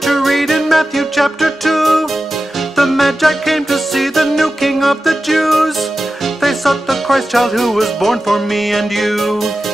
to read in Matthew chapter 2. The Magi came to see the new king of the Jews. They sought the Christ child who was born for me and you.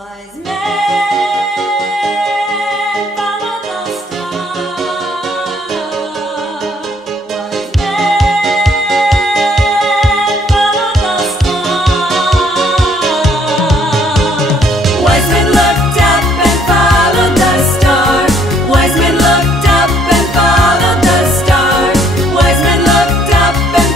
was made.